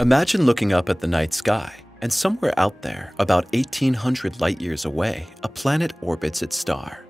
Imagine looking up at the night sky, and somewhere out there, about 1800 light years away, a planet orbits its star.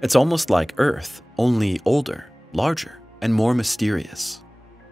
It's almost like Earth, only older, larger, and more mysterious.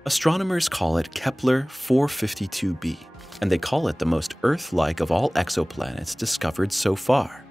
Astronomers call it Kepler 452b, and they call it the most Earth-like of all exoplanets discovered so far.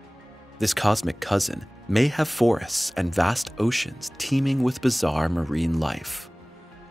This cosmic cousin may have forests and vast oceans teeming with bizarre marine life.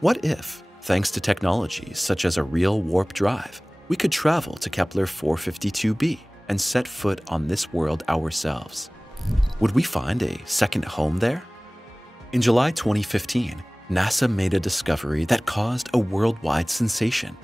What if, thanks to technologies such as a real warp drive, we could travel to Kepler 452b and set foot on this world ourselves? Would we find a second home there? In July 2015, NASA made a discovery that caused a worldwide sensation.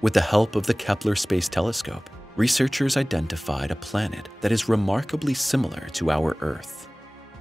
With the help of the Kepler Space Telescope, researchers identified a planet that is remarkably similar to our Earth.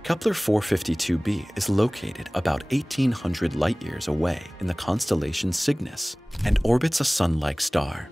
Kepler 452b is located about 1800 light-years away in the constellation Cygnus and orbits a sun-like star.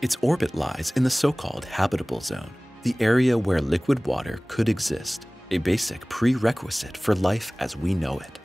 Its orbit lies in the so-called habitable zone, the area where liquid water could exist, a basic prerequisite for life as we know it.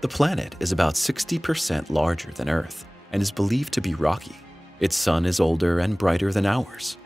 The planet is about 60% larger than Earth and is believed to be rocky. Its sun is older and brighter than ours.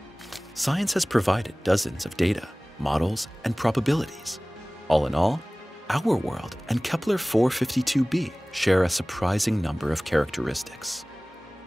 Science has provided dozens of data, models, and probabilities. All in all, our world and Kepler 452b share a surprising number of characteristics.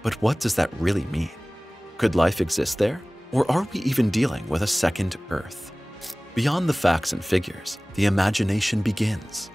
But what does that really mean? Could life exist there? Or are we even dealing with a second Earth? Beyond the facts and figures, the imagination begins.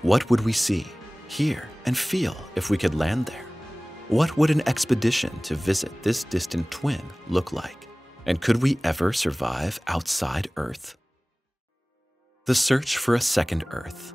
What would we see, hear, and feel if we could land there? What would an expedition to visit this distant twin look like? And could we ever survive outside Earth? The search for a second Earth.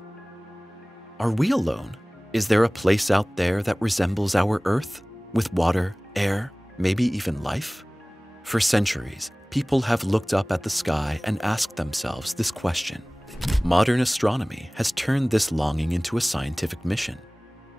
Are we alone? Is there a place out there that resembles our Earth, with water, air, maybe even life? For centuries, people have looked up at the sky and asked themselves this question. Modern astronomy has turned this longing into a scientific mission.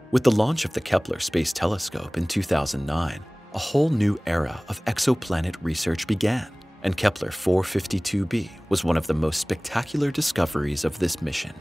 With the launch of the Kepler Space Telescope in 2009, a whole new era of exoplanet research began, and Kepler 452b was one of the most spectacular discoveries of this mission.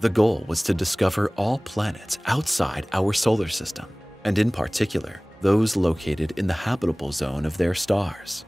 The goal was to discover all planets outside our solar system, and in particular, those located in the habitable zone of their stars.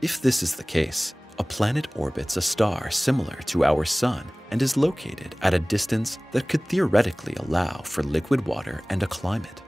If this is the case, a planet orbits a star similar to our Sun and is located at a distance that could theoretically allow for liquid water and a climate.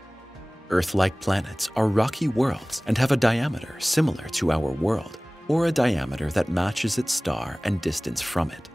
Earth-like planets are rocky worlds and have a diameter similar to our world, or a diameter that matches its star and distance from it.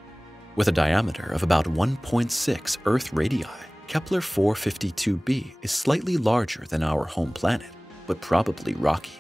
With a diameter of about 1.6 Earth radii, Kepler 452b is slightly larger than our home planet, but probably rocky.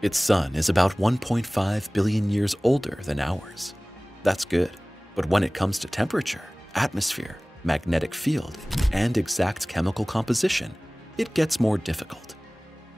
Its sun is about 1.5 billion years older than ours. That's good, but when it comes to temperature, atmosphere, magnetic field, and exact chemical composition, it gets more difficult.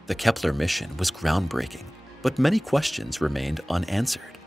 The Kepler mission was groundbreaking, but many questions remained unanswered.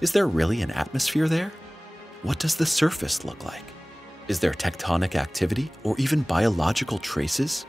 Is there really an atmosphere there? What does the surface look like? Is there tectonic activity or even biological traces?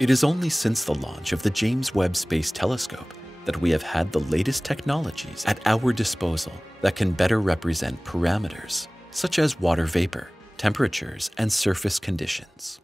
It is only since the launch of the James Webb Space Telescope that we have had the latest technologies at our disposal that can better represent parameters such as water vapor, temperatures, and surface conditions.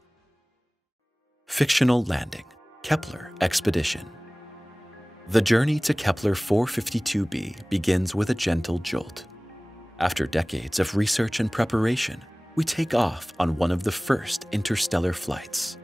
Fictional Landing Kepler Expedition The journey to Kepler 452b begins with a gentle jolt. After decades of research and preparation, we take off on one of the first interstellar flights.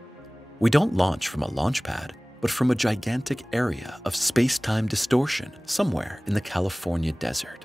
We don't launch from a launch pad, but from a gigantic area of space-time distortion somewhere in the California desert.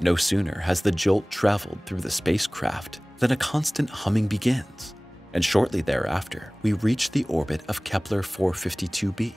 No sooner has the jolt traveled through the spacecraft than a constant humming begins and shortly thereafter, we reach the orbit of Kepler 452b.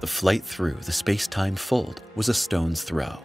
The flight through the space-time fold was a stone's throw.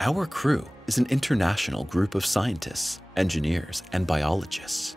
Our crew is an international group of scientists, engineers, and biologists.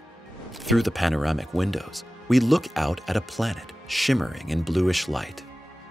Through the panoramic windows, we look out at a planet shimmering in bluish light.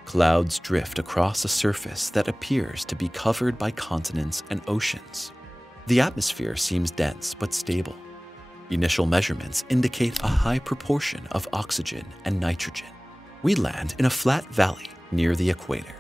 Clouds drift across a surface that appears to be covered by continents and oceans. The atmosphere seems dense but stable, Initial measurements indicate a high proportion of oxygen and nitrogen. We land in a flat valley near the equator.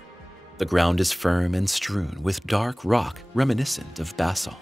The ground is firm and strewn with dark rock reminiscent of basalt.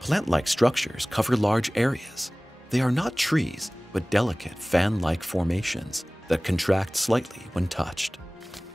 Plant-like structures cover large areas. They are not trees, but delicate fan-like formations that contract slightly when touched.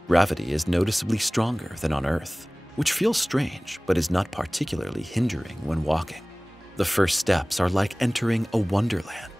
gravity is noticeably stronger than on Earth, which feels strange but is not particularly hindering when walking. The first steps are like entering a wonderland.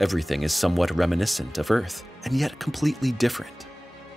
Everything is somewhat reminiscent of Earth and yet completely different.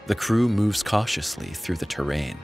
The crew moves cautiously through the terrain.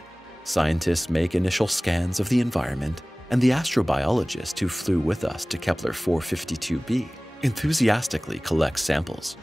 Scientists make initial scans of the environment, and the astrobiologist who flew with us to Kepler 452b enthusiastically collects samples.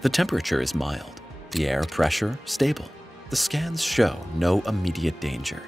The temperature is mild, the air pressure stable. The scans show no immediate danger.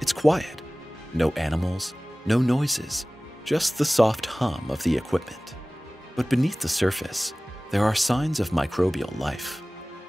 It's quiet. No animals, no noises, just the soft hum of the equipment. But beneath the surface, there are signs of microbial life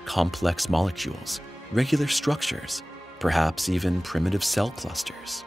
complex molecules, regular structures, perhaps even primitive cell clusters.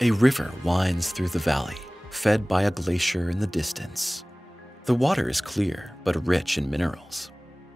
A river winds through the valley, fed by a glacier in the distance. The water is clear but rich in minerals.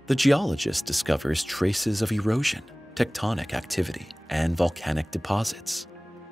The geologist discovers traces of erosion, tectonic activity, and volcanic deposits.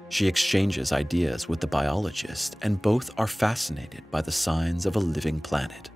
She exchanges ideas with the biologist, and both are fascinated by the signs of a living planet.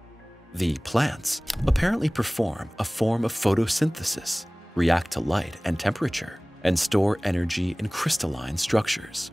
The plants apparently perform a form of photosynthesis, react to light and temperature, and store energy in crystalline structures.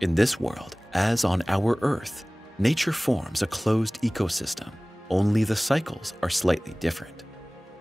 In this world, as on our Earth, nature forms a closed ecosystem, only the cycles are slightly different.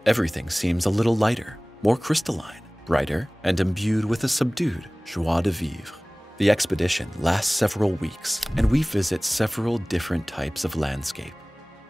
Everything seems a little lighter, more crystalline, brighter, and imbued with a subdued joie de vivre. The expedition lasts several weeks, and we visit several different types of landscape.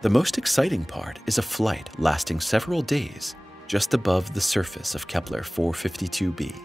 The most exciting part is a flight lasting several days just above the surface of Kepler 452b.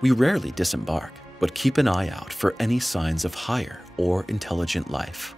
We rarely disembark, but keep an eye out for any signs of higher or intelligent life.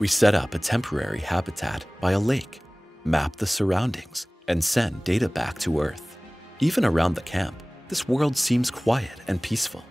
We set up a temporary habitat by a lake, map the surroundings, and send data back to Earth. Even around the camp, this world seems quiet and peaceful.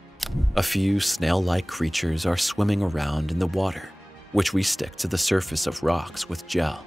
A few snail-like creatures are swimming around in the water, which we stick to the surface of rocks with gel.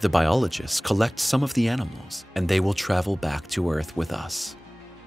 The biologists collect some of the animals and they will travel back to Earth with us.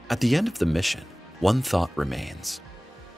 At the end of the mission, one thought remains.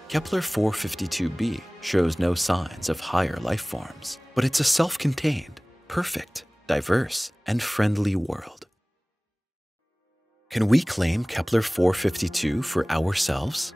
Kepler 452b shows no signs of higher life forms, but it's a self-contained, perfect, diverse, and friendly world. Can we claim Kepler 452 for ourselves?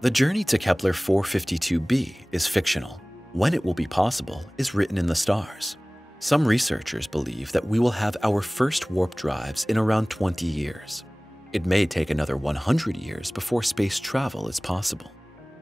The journey to Kepler 452b is fictional, when it will be possible is written in the stars. Some researchers believe that we will have our first warp drives in around 20 years. It may take another 100 years before space travel is possible.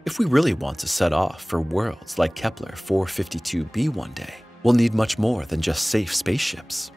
If we really want to set off for worlds like Kepler 452b one day, we'll need much more than just safe spaceships.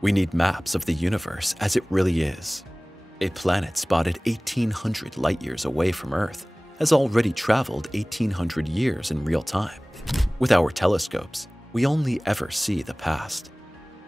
We need maps of the universe as it really is. A planet spotted 1800 light years away from Earth has already traveled 1800 years in real time. With our telescopes, we only ever see the past,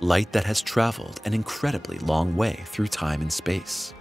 light that has traveled an incredibly long way through time and space.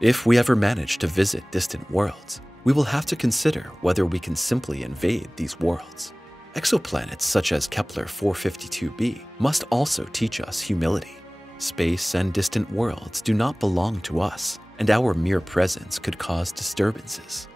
If we ever manage to visit distant worlds, we will have to consider whether we can simply invade these worlds. Exoplanets such as Kepler 452b must also teach us humility. Space and distant worlds do not belong to us, and our mere presence could cause disturbances.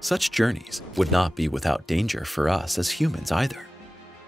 Such journeys would not be without danger for us as humans either.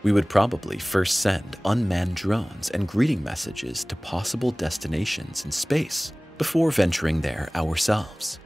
We would probably first send unmanned drones and greeting messages to possible destinations in space before venturing there ourselves.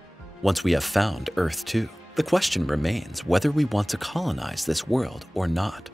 Once we have found Earth 2, the question remains whether we want to colonize this world or not.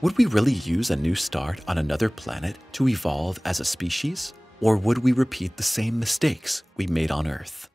Would we really use a new start on another planet to evolve as a species? Or would we repeat the same mistakes we made on Earth?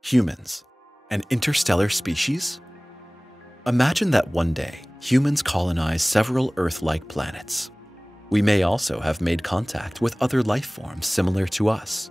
Humans an interstellar species? Imagine that one day, humans colonize several Earth-like planets. We may also have made contact with other life forms similar to us.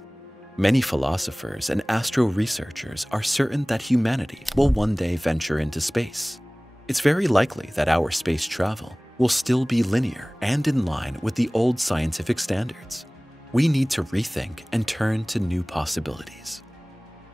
Many philosophers and astro researchers are certain that humanity will one day venture into space. It's very likely that our space travel will still be linear and in line with the old scientific standards. We need to rethink and turn to new possibilities.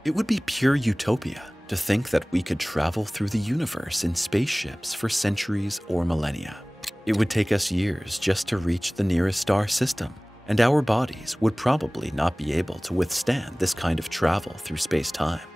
It would be pure utopia to think that we could travel through the universe in spaceships for centuries or millennia. It would take us years just to reach the nearest star system, and our bodies would probably not be able to withstand this kind of travel through space-time.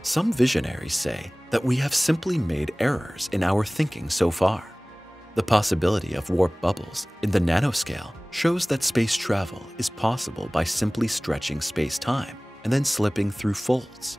Some visionaries say that we have simply made errors in our thinking so far. The possibility of warp bubbles in the nanoscale shows that space travel is possible by simply stretching space-time and then slipping through folds.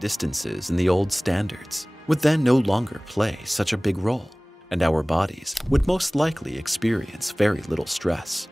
Distances in the old standards would then no longer play such a big role, and our bodies would most likely experience very little stress.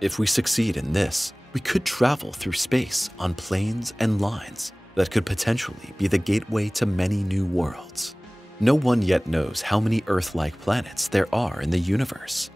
If we succeed in this, we could travel through space on planes and lines that could potentially be the gateway to many new worlds. No one yet knows how many Earth-like planets there are in the universe.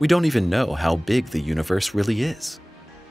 We don't even know how big the universe really is.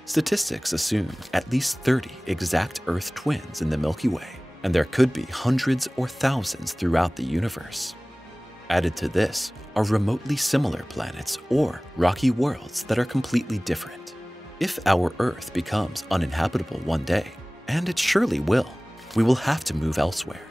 Statistics assume at least 30 exact Earth twins in the Milky Way, and there could be hundreds or thousands throughout the universe. Added to this are remotely similar planets or rocky worlds that are completely different. If our Earth becomes uninhabitable one day, and it surely will, we will have to move elsewhere.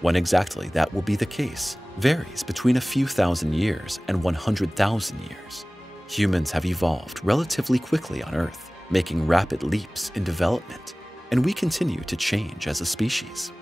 When exactly that will be the case varies between a few thousand years and 100,000 years. Humans have evolved relatively quickly on Earth, making rapid leaps in development, and we continue to change as a species.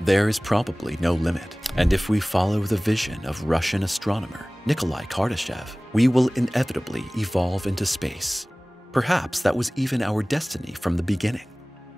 There is probably no limit, and if we follow the vision of Russian astronomer Nikolai Kardashev, we will inevitably evolve into space. Perhaps that was even our destiny from the beginning.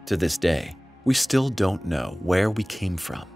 To this day, we still don't know where we came from.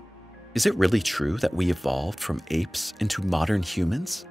Is it really true that we evolved from apes into modern humans?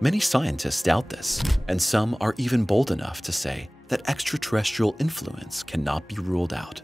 Many scientists doubt this, and some are even bold enough to say that extraterrestrial influence cannot be ruled out.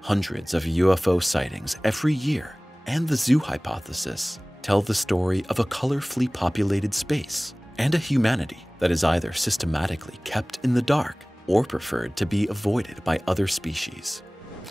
Hundreds of UFO sightings every year and the zoo hypothesis tell the story of a colorfully populated space and a humanity that is either systematically kept in the dark or preferred to be avoided by other species.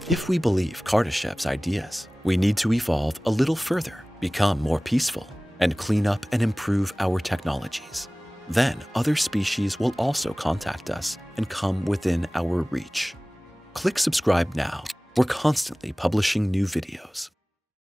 If we believe Kardashev's ideas, we need to evolve a little further, become more peaceful, and clean up and improve our technologies. Then other species will also contact us and come within our reach. Click subscribe now. We're constantly publishing new videos.